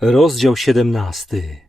Rozdział 17.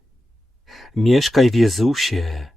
Mieszkaj w Jezusie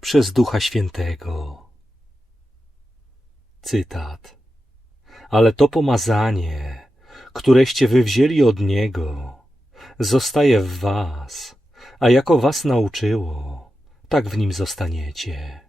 przez Ducha Świętego. Cytat. Ale to pomazanie, któreście wy wzięli od Niego, zostaje w was, a jako was nauczyło, tak w nim zostaniecie.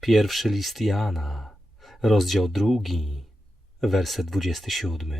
Pierwszy list Jana, rozdział drugi, werset 27.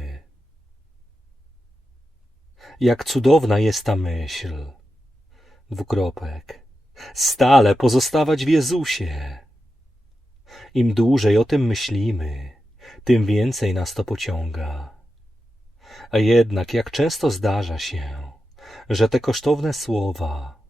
Jak cudowna jest ta myśl. Dwukropek. Stale pozostawać w Jezusie. Im dłużej o tym myślimy, tym więcej nas to pociąga. A jednak jak często zdarza się, że te kosztowne słowa,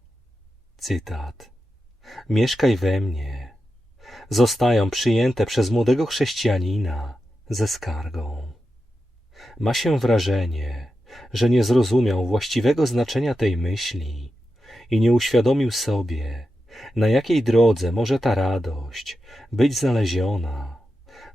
cytat, mieszkaj we mnie, zostają przyjęte przez młodego chrześcijanina ze skargą. Ma się wrażenie, że nie zrozumiał właściwego znaczenia tej myśli i nie uświadomił sobie, na jakiej drodze może ta radość być znaleziona.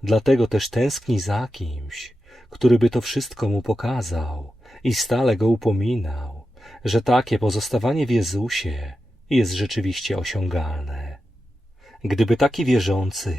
Dlatego też tęskni za kimś, który by to wszystko mu pokazał i stale go upominał, że takie pozostawanie w Jezusie jest rzeczywiście osiągalne. Gdyby taki wierzący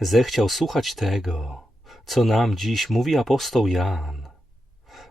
zechciał słuchać tego, co nam dziś mówi apostoł Jan,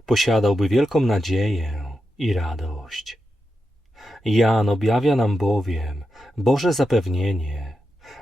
posiadałby wielką nadzieję i radość. Jan objawia nam bowiem Boże zapewnienie,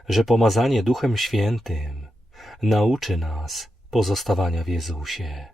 że pomazanie Duchem Świętym nauczy nas pozostawania w Jezusie.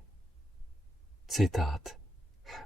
Cytat.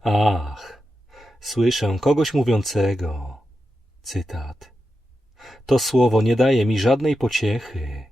Ach, słyszę kogoś mówiącego. Cytat. To słowo nie daje mi żadnej pociechy,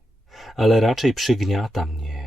ale raczej przygniata mnie,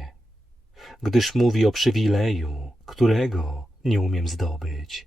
gdyż mówi o przywileju, którego nie umiem zdobyć.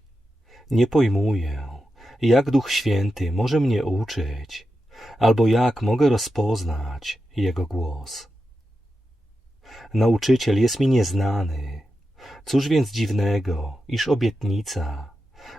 Nie pojmuję, jak Duch Święty może mnie uczyć, albo jak mogę rozpoznać Jego głos. Nauczyciel jest mi nieznany. Cóż więc dziwnego, iż obietnica,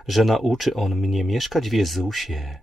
że nauczy On mnie mieszkać w Jezusie,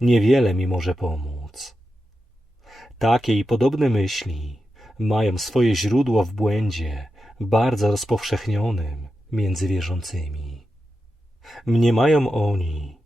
niewiele mi może pomóc. Takie i podobne myśli mają swoje źródło w błędzie bardzo rozpowszechnionym między wierzącymi. Mniemają oni,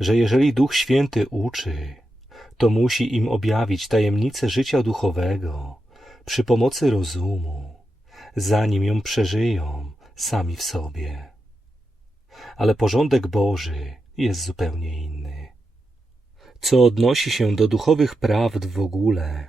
że jeżeli Duch Święty uczy, to musi im objawić tajemnicę życia duchowego przy pomocy rozumu, zanim ją przeżyją sami w sobie. Ale porządek Boży jest zupełnie inny. Co odnosi się do duchowych prawd w ogóle,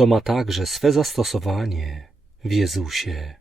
to ma także swe zastosowanie w Jezusie.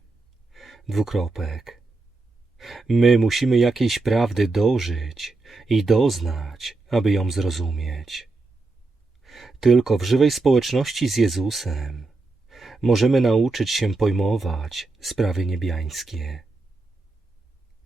Dwukropek. My musimy jakiejś prawdy dożyć i doznać, aby ją zrozumieć. Tylko w żywej społeczności z Jezusem możemy nauczyć się pojmować sprawy niebiańskie.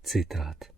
Cytat.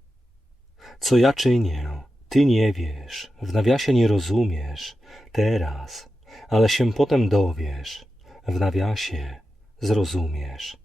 Co ja czynię, ty nie wiesz, w nawiasie nie rozumiesz, teraz, ale się potem dowiesz, w nawiasie zrozumiesz.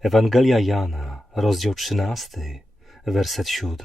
Ewangelia Jana, rozdział 13, werset 7.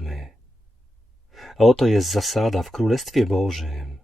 Oto jest zasada w Królestwie Bożym,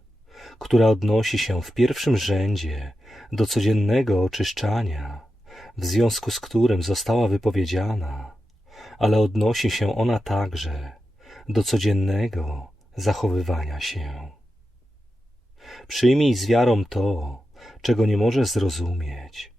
która odnosi się w pierwszym rzędzie do codziennego oczyszczania, w związku z którym została wypowiedziana, ale odnosi się ona także do codziennego zachowywania się. Przyjmij z wiarą to, czego nie możesz zrozumieć.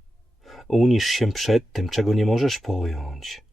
Unisz się przed tym, czego nie możesz pojąć.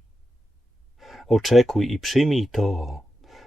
Oczekuj i przyjmij to,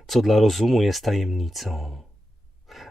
co dla rozumu jest tajemnicą.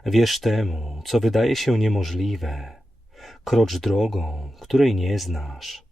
Wierz temu, co wydaje się niemożliwe. Krocz drogą, której nie znasz.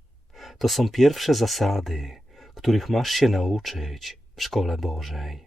To są pierwsze zasady, których masz się nauczyć w szkole Bożej.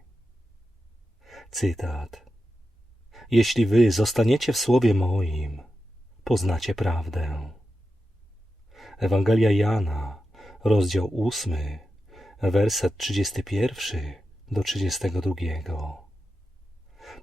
Cytat. Jeśli wy zostaniecie w słowie moim, poznacie prawdę. Ewangelia Jana, rozdział ósmy, werset trzydziesty pierwszy do trzydziestego drugiego.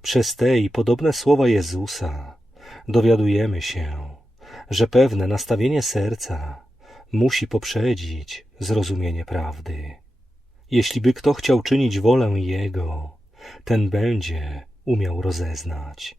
Przez te i podobne słowa Jezusa dowiadujemy się, że pewne nastawienie serca musi poprzedzić zrozumienie prawdy. Jeśli by kto chciał czynić wolę Jego, ten będzie umiał rozeznać.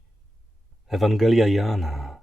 Ewangelia Jana,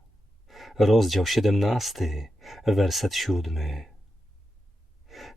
rozdział 17, werset 7.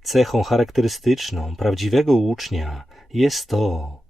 Cechą charakterystyczną prawdziwego ucznia jest to,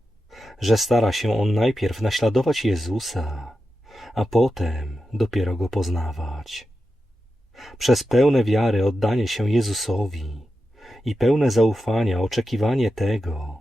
że stara się on najpierw naśladować Jezusa, a potem dopiero go poznawać. Przez pełne wiary oddanie się Jezusowi i pełne zaufania oczekiwanie tego,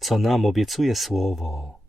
co nam obiecuje Słowo,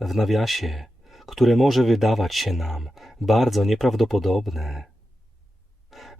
w nawiasie, które może wydawać się nam bardzo nieprawdopodobne,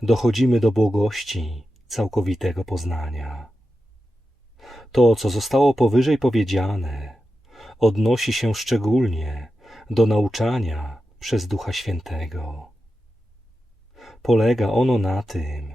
dochodzimy do błogości całkowitego poznania. To, co zostało powyżej powiedziane, odnosi się szczególnie do nauczania przez Ducha Świętego. Polega ono na tym,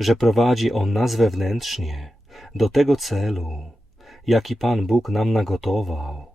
że prowadzi on nas wewnętrznie do tego celu, jaki Pan Bóg nam nagotował,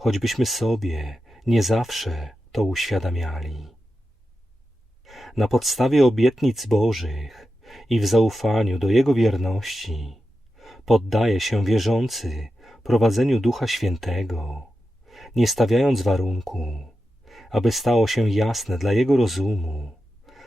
choćbyśmy sobie nie zawsze to uświadamiali. Na podstawie obietnic Bożych i w zaufaniu do Jego wierności poddaje się wierzący prowadzeniu Ducha Świętego, nie stawiając warunku, aby stało się jasne dla jego rozumu,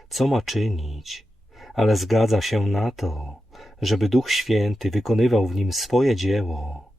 co ma czynić, ale zgadza się na to, żeby Duch Święty wykonywał w nim swoje dzieło,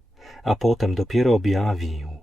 a potem dopiero objawił,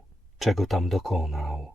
czego tam dokonał.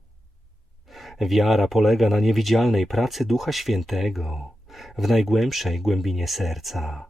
Wiara polega na niewidzialnej pracy Ducha Świętego w najgłębszej głębinie serca,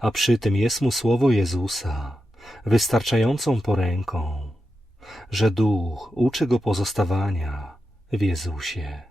a przy tym jest mu słowo Jezusa wystarczającą poręką, że Duch uczy go pozostawania w Jezusie.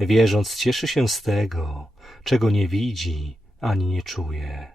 Wierząc cieszy się z tego, czego nie widzi ani nie czuje.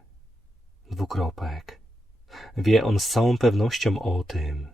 Dwukropek. Wie on z całą pewnością o tym,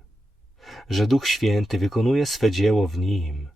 że Duch Święty wykonuje swe dzieło w nim,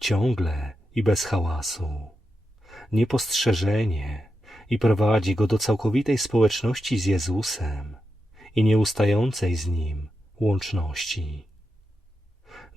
ciągle i bez hałasu, niepostrzeżenie i prowadzi go do całkowitej społeczności z Jezusem i nieustającej z nim łączności.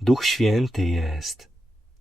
Duch Święty jest,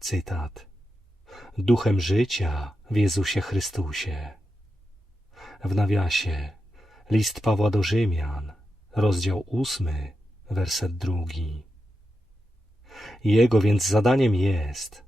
cytat, duchem życia w Jezusie Chrystusie. W nawiasie list Pawła do Rzymian, rozdział ósmy, werset drugi. Jego więc zadaniem jest,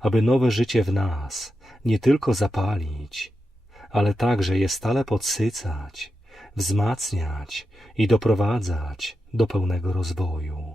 aby nowe życie w nas nie tylko zapalić, ale także je stale podsycać, wzmacniać i doprowadzać do pełnego rozwoju.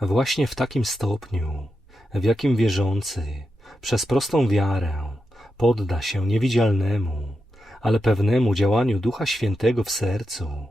Właśnie w takim stopniu, w jakim wierzący przez prostą wiarę podda się niewidzialnemu, ale pewnemu działaniu Ducha Świętego w sercu,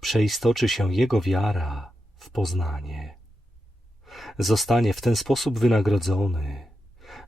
przeistoczy się jego wiara w poznanie. Zostanie w ten sposób wynagrodzony,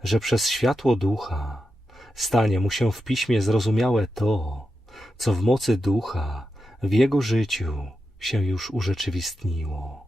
że przez światło Ducha stanie mu się w piśmie zrozumiałe to, co w mocy Ducha w jego życiu się już urzeczywistniło.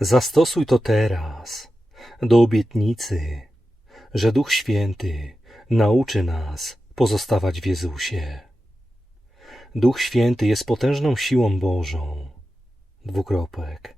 Zastosuj to teraz do obietnicy, że Duch Święty nauczy nas pozostawać w Jezusie. Duch Święty jest potężną siłą Bożą. Dwukropek.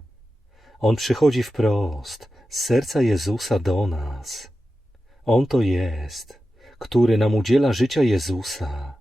On przychodzi wprost z serca Jezusa do nas. On to jest, który nam udziela życia Jezusa,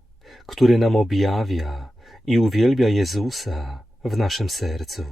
który nam objawia i uwielbia Jezusa w naszym sercu.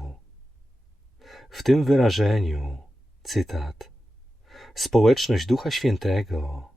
W tym wyrażeniu, cytat, społeczność Ducha Świętego,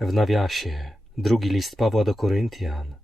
w nawiasie, drugi list Pawła do Koryntian,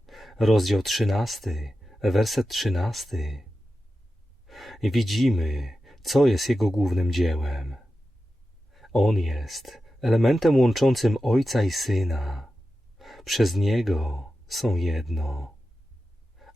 rozdział trzynasty, werset trzynasty, widzimy, co jest jego głównym dziełem. On jest elementem łączącym Ojca i Syna. Przez Niego są jedno.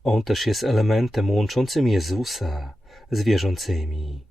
On też jest elementem łączącym Jezusa z wierzącymi.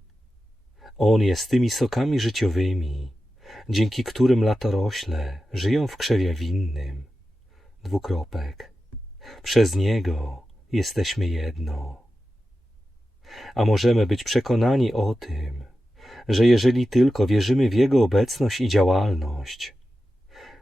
On jest tymi sokami życiowymi, dzięki którym latorośle żyją w krzewie winnym. Dwukropek. Przez Niego jesteśmy jedno. A możemy być przekonani o tym, że jeżeli tylko wierzymy w Jego obecność i działalność,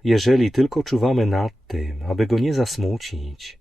jeżeli tylko czuwamy nad tym, aby Go nie zasmucić,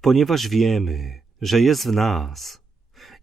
ponieważ wiemy, że jest w nas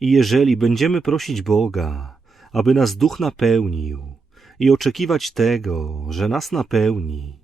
i jeżeli będziemy prosić Boga, aby nas Duch napełnił i oczekiwać tego, że nas napełni,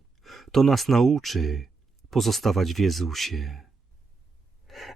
to nas nauczy pozostawać w Jezusie.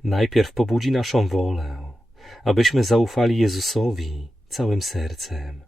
Najpierw pobudzi naszą wolę, abyśmy zaufali Jezusowi całym sercem.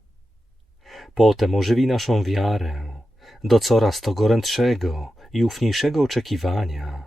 Potem ożywi naszą wiarę do coraz to gorętszego i ufniejszego oczekiwania,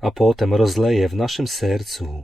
a potem rozleje w naszym sercu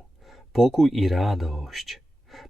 pokój i radość,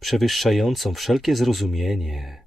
przewyższającą wszelkie zrozumienie,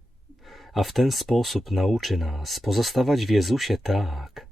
a w ten sposób nauczy nas pozostawać w Jezusie tak,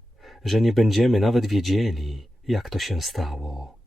że nie będziemy nawet wiedzieli, jak to się stało.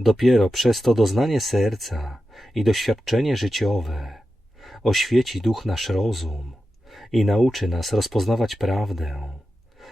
Dopiero przez to doznanie serca i doświadczenie życiowe oświeci duch nasz rozum i nauczy nas rozpoznawać prawdę,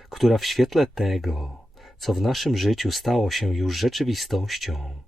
która w świetle tego, co w naszym życiu stało się już rzeczywistością,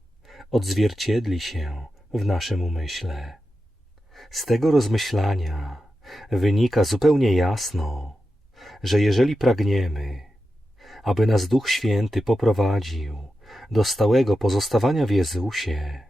odzwierciedli się w naszym umyśle. Z tego rozmyślania wynika zupełnie jasno, że jeżeli pragniemy, aby nas Duch Święty poprowadził do stałego pozostawania w Jezusie,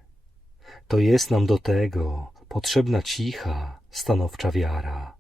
to jest nam do tego potrzebna cicha, stanowcza wiara.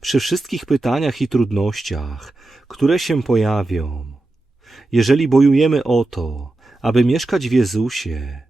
Przy wszystkich pytaniach i trudnościach, które się pojawią, jeżeli bojujemy o to, aby mieszkać w Jezusie,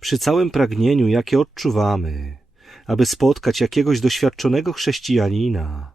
przy całym pragnieniu, jakie odczuwamy, aby spotkać jakiegoś doświadczonego chrześcijanina,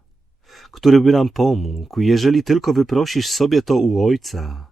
który by nam pomógł, jeżeli tylko wyprosisz sobie to u Ojca.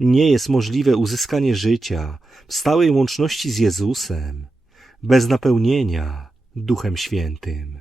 Nie jest możliwe uzyskanie życia w stałej łączności z Jezusem, bez napełnienia Duchem Świętym.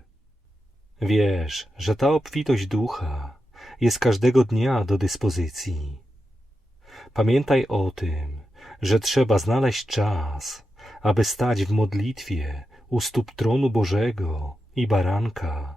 Wiesz, że ta obfitość ducha jest każdego dnia do dyspozycji. Pamiętaj o tym, że trzeba znaleźć czas, aby stać w modlitwie u stóp tronu Bożego i baranka,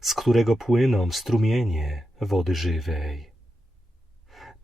z którego płyną strumienie wody żywej.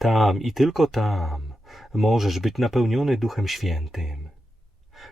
Tam i tylko tam możesz być napełniony Duchem Świętym.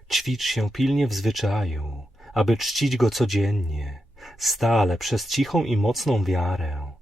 Ćwicz się pilnie w zwyczaju, aby czcić Go codziennie, stale przez cichą i mocną wiarę,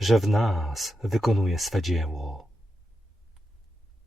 że w nas wykonuje swe dzieło.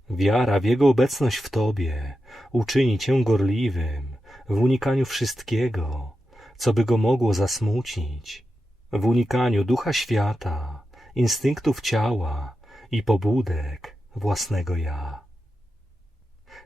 Wiara w Jego obecność w Tobie uczyni Cię gorliwym w unikaniu wszystkiego, co by Go mogło zasmucić, w unikaniu ducha świata, instynktów ciała i pobudek własnego ja.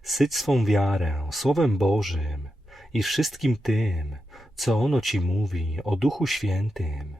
Syć swą wiarę Słowem Bożym i wszystkim tym, co ono Ci mówi o Duchu Świętym,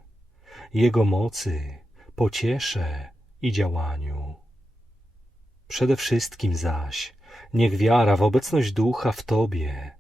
Jego mocy, pociesze i działaniu. Przede wszystkim zaś, niech wiara w obecność Ducha w Tobie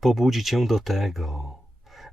pobudzi Cię do tego,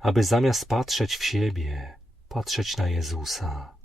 aby zamiast patrzeć w siebie, patrzeć na Jezusa.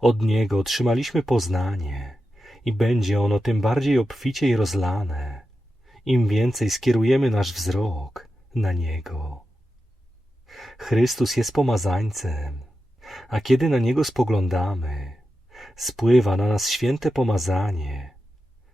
Od Niego otrzymaliśmy poznanie i będzie ono tym bardziej obficiej rozlane, im więcej skierujemy nasz wzrok na Niego. Chrystus jest pomazańcem, a kiedy na Niego spoglądamy, spływa na nas święte pomazanie.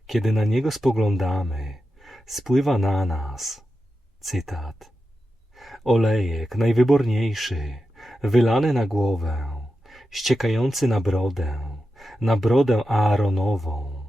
Kiedy na Niego spoglądamy, spływa na nas, cytat, olejek najwyborniejszy, wylany na głowę, ściekający na brodę, na brodę Aaronową,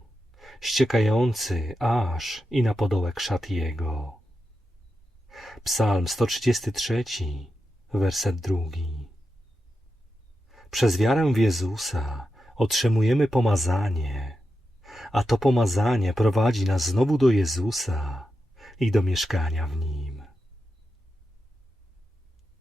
ściekający aż i na podołek szat Jego. Psalm 133, werset drugi. Przez wiarę w Jezusa otrzymujemy pomazanie, a to pomazanie prowadzi nas znowu do Jezusa i do mieszkania w Nim.